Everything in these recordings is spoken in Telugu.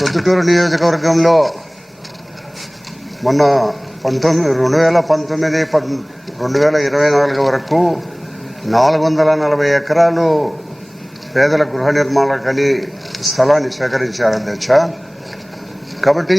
పొద్దుటూరు నియోజకవర్గంలో మొన్న పంతొమ్మిది రెండు వేల పంతొమ్మిది పద్ రెండు వేల ఇరవై నాలుగు వరకు నాలుగు వందల నలభై ఎకరాలు పేదల గృహ నిర్మాణాలకని స్థలాన్ని సేకరించారు అధ్యక్ష. కాబట్టి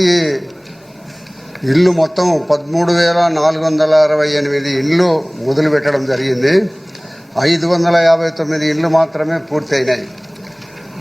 ఇల్లు మొత్తం పదమూడు వేల నాలుగు వందల అరవై ఎనిమిది ఇళ్ళు మొదలుపెట్టడం జరిగింది. ఐదు వందల యాభై తొమ్మిది ఇళ్ళు మాత్రమే పూర్తయినాయి.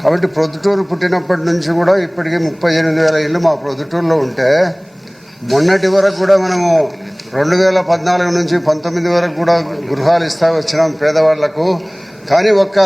కాబట్టి ప్రొద్దుటూరు పుట్టినప్పటి నుంచి కూడా ఇప్పటికీ ముప్పై ఎనిమిది వేల ఇల్లు మా ప్రొద్దుటూరులో ఉంటే మొన్నటి వరకు కూడా మనము రెండు వేల పద్నాలుగు నుంచి పంతొమ్మిది వరకు కూడా గృహాలు ఇస్తా వచ్చినాం పేదవాళ్ళకు. కానీ ఒక్క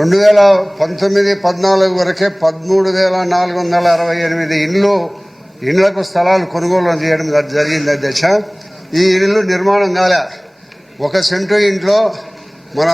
రెండు వేల పంతొమ్మిది పద్నాలుగు వరకే పదమూడు వేల నాలుగు వందల అరవై ఎనిమిది ఇళ్ళు ఇళ్ళకు స్థలాలు కొనుగోలు చేయడం జరిగింది. అధ్యక్ష ఈ ఇల్లు నిర్మాణం కాలే. ఒక సెంటు ఇంట్లో మన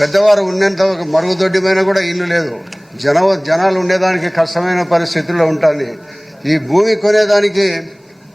పెద్దవారు ఉన్నంత ఒక కూడా ఇల్లు లేదు. జన జనాలు ఉండేదానికి కష్టమైన పరిస్థితుల్లో ఉంటుంది. ఈ భూమి కొనేదానికి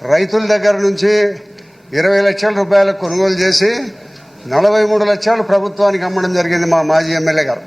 రైతుల దగ్గర నుంచి ఇరవై లక్షల రూపాయలు కొనుగోలు చేసి నలభై మూడు లక్షలు ప్రభుత్వానికి అమ్మడం జరిగింది మా మాజీ ఎమ్మెల్యే గారు.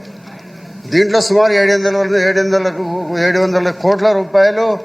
దీంట్లో సుమారు ఏడు వందల ఏడు వందలకు ఏడు వందల కోట్ల రూపాయలు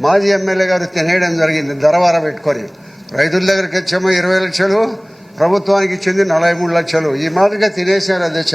మాజీ ఎమ్మెల్యే గారు తినేయడం జరిగింది ధరవార పెట్టుకొని. రైతుల దగ్గరికి వచ్చేమో ఇరవై లక్షలు. ప్రభుత్వానికి ఇచ్చింది నలభై మూడు లక్షలు. ఈ మాదిరిగా తినేశారు అధ్యక్ష.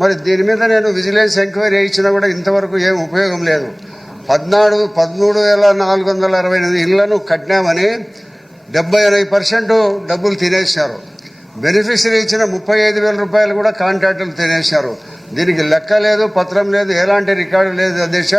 మరి దీని మీద నేను విజిలెన్స్ ఎంక్వైరీ ఇచ్చినా కూడా ఇంతవరకు ఏం ఉపయోగం లేదు. పద్నాలుగు పదమూడు వేల నాలుగు వందల అరవై ఎనిమిది ఇళ్ళను కట్టినామని డెబ్బై ఎనభై పర్సెంట్ డబ్బులు తినేశారు. బెనిఫిషరీ ఇచ్చిన ముప్పై ఐదు వేల రూపాయలు కూడా కాంట్రాక్టులు తినేశారు. దీనికి లెక్క లేదు పత్రం లేదు ఎలాంటి రికార్డు లేదు అధ్యక్ష.